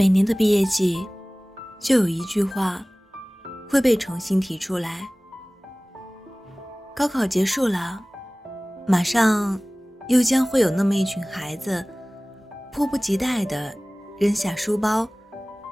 每年的毕业季，就有一句话会被重新提出来。高考结束了，马上又将会有那么一群孩子，迫不及待地扔下书包，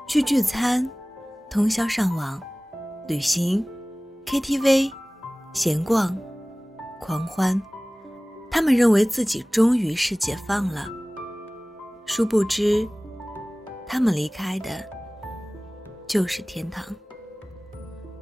去聚餐、通宵上网、旅行、KTV、闲逛、狂欢。他们认为自己终于是解放了，殊不知，他们离开的就是天堂。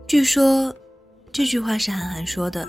据说这句话是韩寒说的，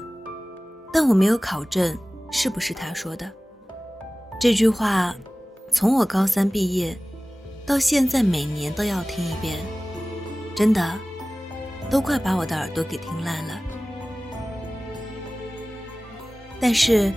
但我没有考证是不是他说的。这句话从我高三毕业到现在，每年都要听一遍，真的都快把我的耳朵给听烂了。但是。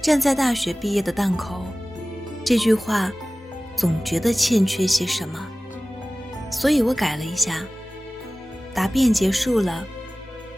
站在大学毕业的档口，这句话总觉得欠缺些什么，所以我改了一下。答辩结束了，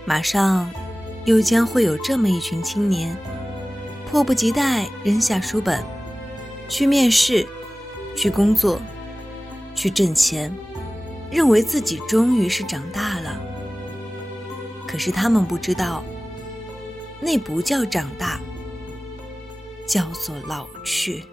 马上又将会有这么一群青年，迫不及待扔下书本，去面试，去工作，去挣钱，认为自己终于是长大了。可是他们不知道，那不叫长大。叫做老去。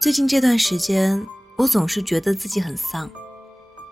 最近这段时间，我总是觉得自己很丧，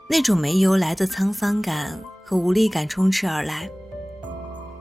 那种没由来的沧桑感和无力感充斥而来。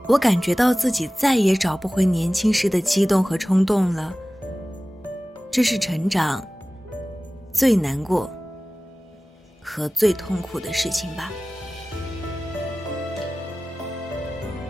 我感觉到自己再也找不回年轻时的激动和冲动了。这是成长最难过和最痛苦的事情吧？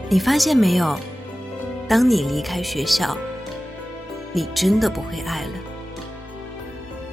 你发现没有？当你离开学校。你真的不会爱了，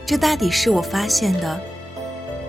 这大抵是我发现的。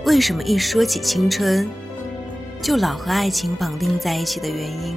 为什么一说起青春，就老和爱情绑定在一起的原因？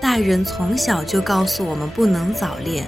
大人从小就告诉我们不能早恋，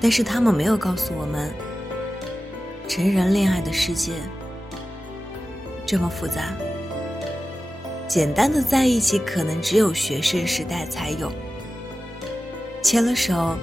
但是他们没有告诉我们，成人恋爱的世界这么复杂。简单的在一起，可能只有学生时代才有。牵了手，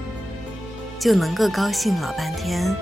就能够高兴老半天。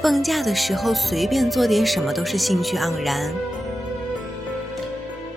放假的时候随便做点什么都是兴趣盎然，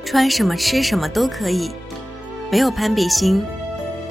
穿什么吃什么都可以，没有攀比心，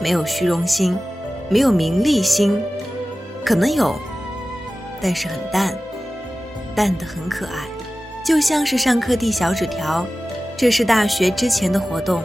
没有虚荣心，没有名利心，可能有，但是很淡，淡的很可爱，就像是上课递小纸条。这是大学之前的活动，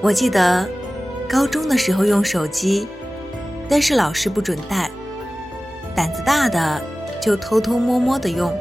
我记得。高中的时候用手机，但是老师不准带。胆子大的就偷偷摸摸的用。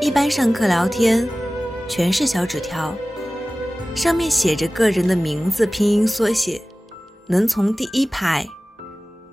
一般上课聊天，全是小纸条，上面写着个人的名字拼音缩写，能从第一排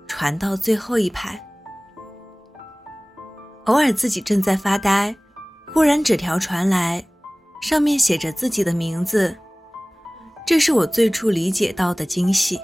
传到最后一排。偶尔自己正在发呆，忽然纸条传来，上面写着自己的名字。这是我最初理解到的惊喜。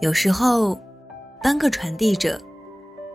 有时候，当个传递者，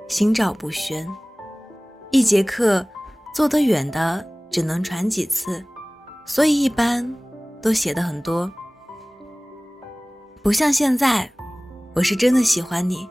心照不宣。一节课，坐得远的只能传几次，所以一般都写的很多。不像现在，我是真的喜欢你，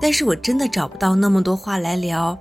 但是我真的找不到那么多话来聊，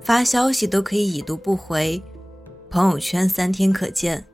发消息都可以已读不回，朋友圈三天可见。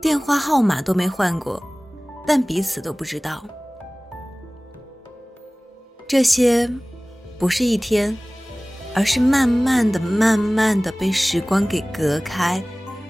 电话号码都没换过，但彼此都不知道。这些不是一天，而是慢慢的、慢慢的被时光给隔开。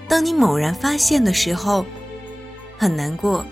当你猛然发现的时候，很难过，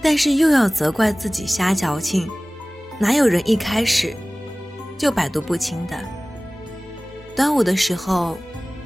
但是又要责怪自己瞎矫情。哪有人一开始就百毒不侵的？端午的时候，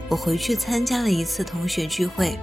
我回去参加了一次同学聚会。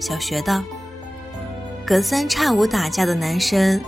小学的，隔三差五打架的男生，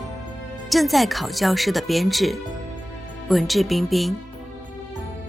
正在考教师的编制，文质彬彬，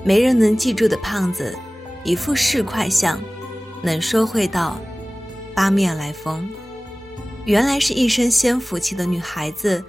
没人能记住的胖子，一副市侩相，能说会道，八面来风。原来是一身仙福气的女孩子，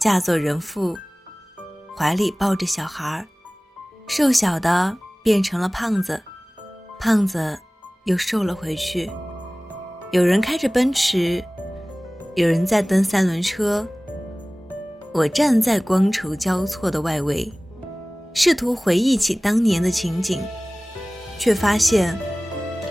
嫁作人妇，怀里抱着小孩儿，瘦小的变成了胖子，胖子又瘦了回去。有人开着奔驰，有人在蹬三轮车。我站在光筹交错的外围，试图回忆起当年的情景，却发现，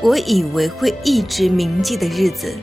我以为会一直铭记的日子，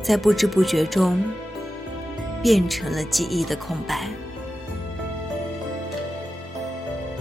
在不知不觉中，变成了记忆的空白。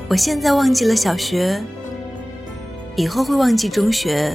我现在忘记了小学，以后会忘记中学，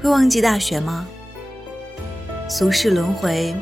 会忘记大学吗？俗世轮回，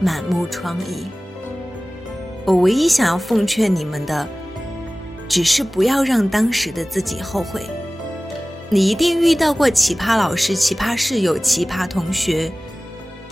满目疮痍。我唯一想要奉劝你们的，只是不要让当时的自己后悔。你一定遇到过奇葩老师、奇葩室友、奇葩同学，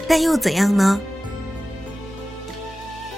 但又怎样呢？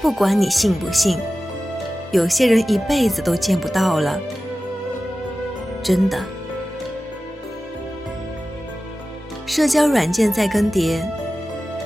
不管你信不信，有些人一辈子都见不到了，真的。社交软件在更迭，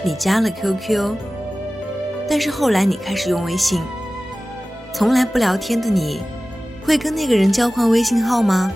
你加了 QQ，但是后来你开始用微信。从来不聊天的你，会跟那个人交换微信号吗？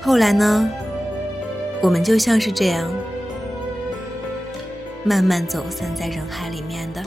后来呢？我们就像是这样，慢慢走散在人海里面的。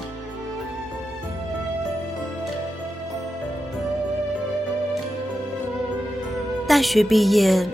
大学毕业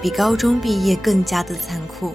比高中毕业更加的残酷。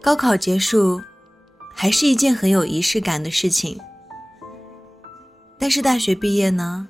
高考结束，还是一件很有仪式感的事情。但是大学毕业呢？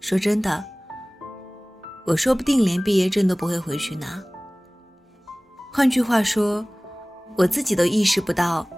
说真的，我说不定连毕业证都不会回去拿。换句话说，我自己都意识不到，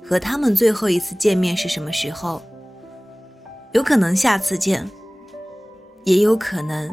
和他们最后一次见面是什么时候。有可能下次见，也有可能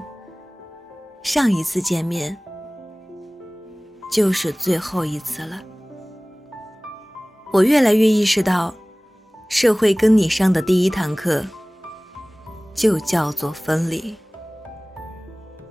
上一次见面就是最后一次了。我越来越意识到。社会跟你上的第一堂课，就叫做分离。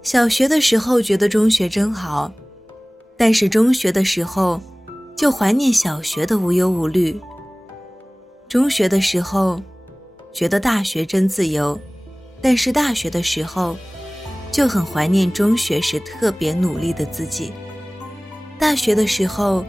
小学的时候觉得中学真好，但是中学的时候就怀念小学的无忧无虑。中学的时候觉得大学真自由，但是大学的时候就很怀念中学时特别努力的自己。大学的时候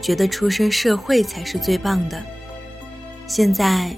觉得出身社会才是最棒的。现在，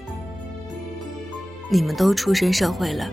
你们都出身社会了，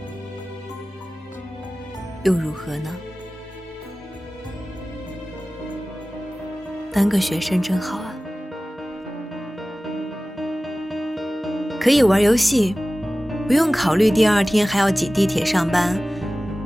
又如何呢？当个学生真好啊，可以玩游戏，不用考虑第二天还要挤地铁上班；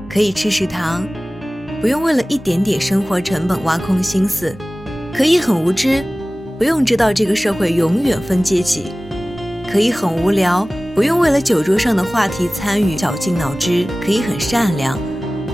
可以吃食堂，不用为了一点点生活成本挖空心思；可以很无知，不用知道这个社会永远分阶级。可以很无聊，不用为了酒桌上的话题参与绞尽脑汁；可以很善良，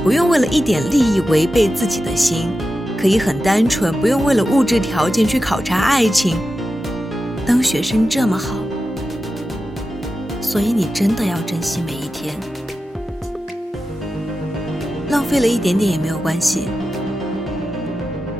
不用为了一点利益违背自己的心；可以很单纯，不用为了物质条件去考察爱情。当学生这么好，所以你真的要珍惜每一天。浪费了一点点也没有关系，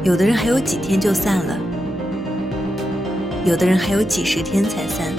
有的人还有几天就散了，有的人还有几十天才散。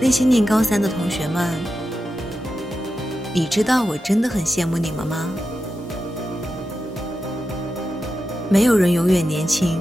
那些念高三的同学们，你知道我真的很羡慕你们吗？没有人永远年轻，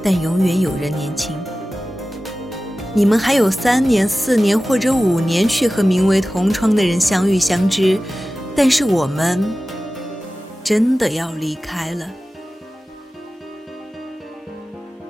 但永远有人年轻。你们还有三年、四年或者五年去和名为同窗的人相遇相知，但是我们真的要离开了。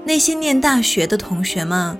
那些念大学的同学们。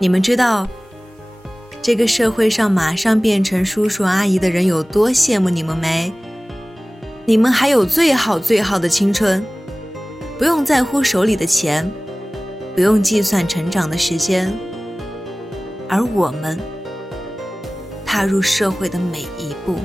你们知道，这个社会上马上变成叔叔阿姨的人有多羡慕你们没？你们还有最好最好的青春，不用在乎手里的钱，不用计算成长的时间，而我们踏入社会的每一步，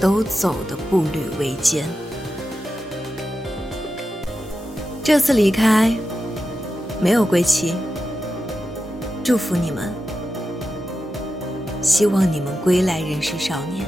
都走的步履维艰。这次离开，没有归期。祝福你们，希望你们归来仍是少年。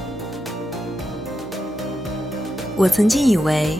我曾经以为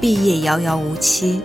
毕业遥遥无期，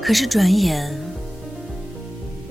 可是转眼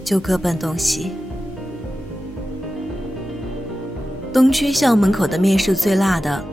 就各奔东西。东区校门口的面是最辣的，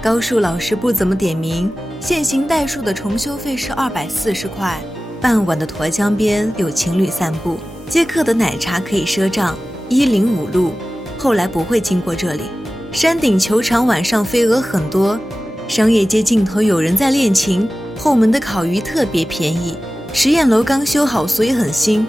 高数老师不怎么点名，线性代数的重修费是二百四十块。傍晚的沱江边有情侣散步。接客的奶茶可以赊账。一零五路，后来不会经过这里。山顶球场晚上飞蛾很多，商业街尽头有人在练琴。后门的烤鱼特别便宜。实验楼刚修好，所以很新。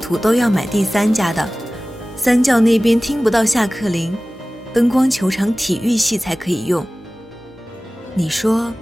土豆要买第三家的。三教那边听不到下课铃，灯光球场体育系才可以用。你说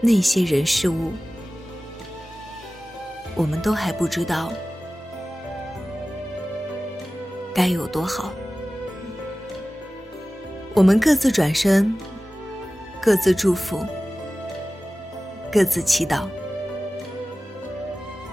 那些人事物，我们都还不知道。该有多好！我们各自转身，各自祝福，各自祈祷，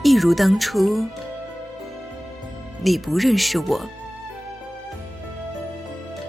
一如当初，你不认识我，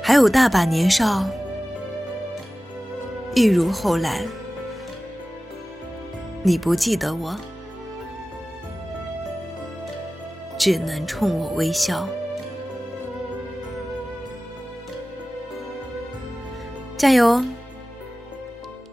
还有大把年少；一如后来，你不记得我，只能冲我微笑。加油！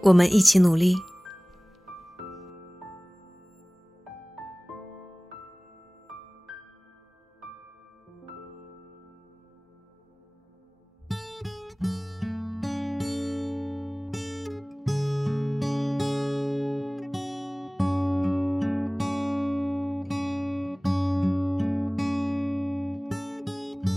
我们一起努力。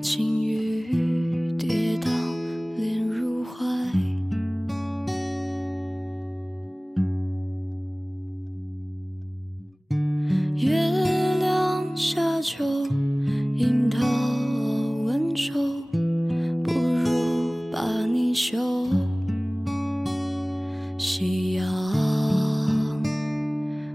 情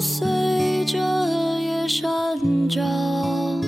随着夜生长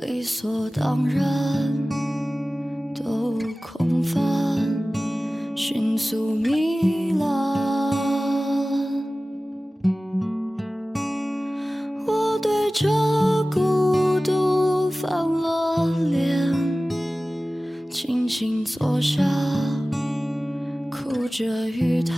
理所当然都空泛，迅速糜烂。我对着孤独翻了脸，轻轻坐下，哭着与他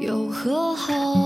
又和好。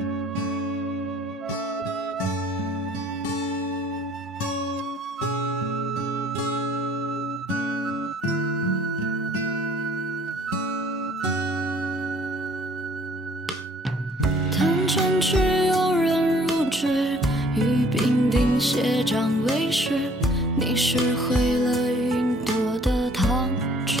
结账为师，你是会了云朵的糖吃。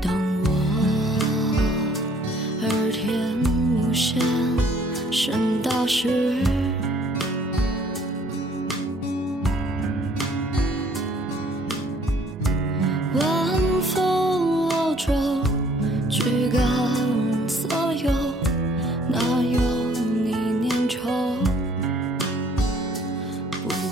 当我耳天目线升大时，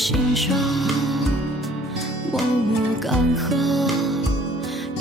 心上默默干涸，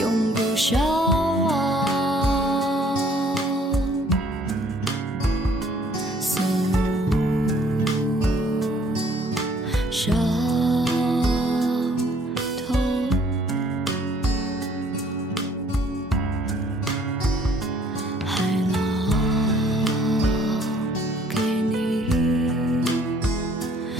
永不消。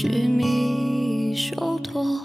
须弥手托，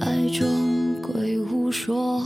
爱终归无说。